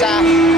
better.